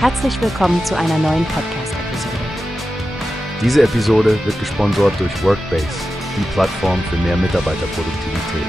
Herzlich willkommen zu einer neuen Podcast-Episode. Diese Episode wird gesponsert durch Workbase, die Plattform für mehr Mitarbeiterproduktivität.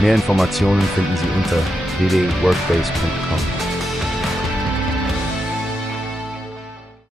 Mehr Informationen finden Sie unter www.workbase.com.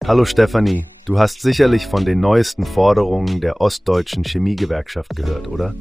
Hallo Stefanie, du hast sicherlich von den neuesten Forderungen der Ostdeutschen Chemiegewerkschaft gehört, oder?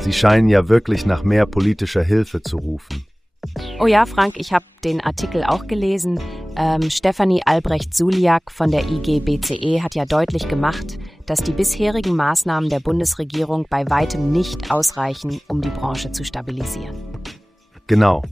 Sie scheinen ja wirklich nach mehr politischer Hilfe zu rufen. Oh ja, Frank, ich habe den Artikel auch gelesen. Ähm, Stefanie Albrecht-Suliak von der IG BCE hat ja deutlich gemacht, dass die bisherigen Maßnahmen der Bundesregierung bei weitem nicht ausreichen, um die Branche zu stabilisieren. Genau.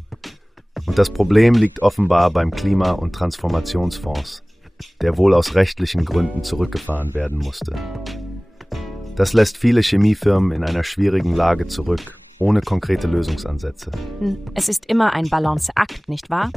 Und das Problem liegt offenbar beim Klima- und Transformationsfonds, der wohl aus rechtlichen Gründen zurückgefahren werden musste. Das lässt viele Chemiefirmen in einer schwierigen Lage zurück ohne konkrete Lösungsansätze. Hm, es ist immer ein Balanceakt, nicht wahr?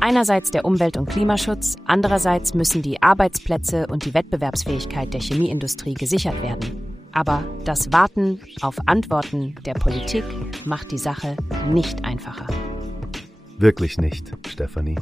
Einerseits der Umwelt- und Klimaschutz, andererseits müssen die Arbeitsplätze und die Wettbewerbsfähigkeit der Chemieindustrie gesichert werden. Aber das Warten auf Antworten der Politik macht die Sache nicht einfacher. Wirklich nicht, Stefanie.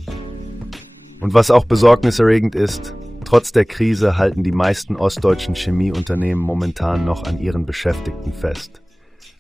Und was auch besorgniserregend ist, trotz der Krise halten die meisten ostdeutschen Chemieunternehmen momentan noch an ihren Beschäftigten fest.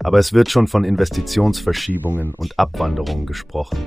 Aber es wird schon von Investitionsverschiebungen und Abwanderungen gesprochen.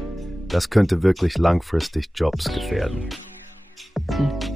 Das könnte wirklich langfristig Jobs gefährden.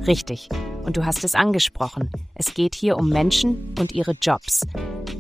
Richtig. Und du hast es angesprochen. Es geht hier um Menschen und ihre Jobs.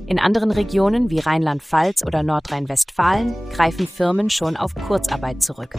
In anderen Regionen wie Rheinland-Pfalz oder Nordrhein-Westfalen greifen Firmen schon auf Kurzarbeit zurück.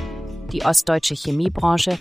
Die ostdeutsche Chemiebranche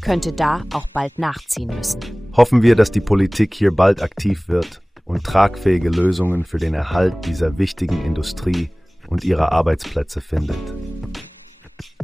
könnte da auch bald nachziehen müssen. Hoffen wir, dass die Politik hier bald aktiv wird und tragfähige Lösungen für den Erhalt dieser wichtigen Industrie und ihrer Arbeitsplätze findet.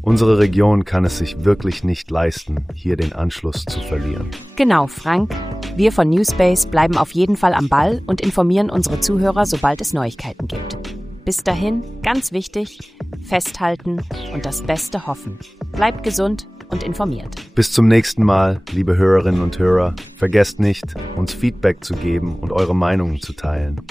Unsere Region kann es sich wirklich nicht leisten, hier den Anschluss zu verlieren. Genau, Frank. Wir von Newspace bleiben auf jeden Fall am Ball und informieren unsere Zuhörer, sobald es Neuigkeiten gibt. Bis dahin, ganz wichtig, festhalten und das Beste hoffen. Bleibt gesund und informiert. Bis zum nächsten Mal, liebe Hörerinnen und Hörer. Vergesst nicht, uns Feedback zu geben und eure Meinungen zu teilen.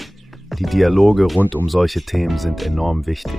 Die Dialoge rund um solche Themen sind enorm wichtig.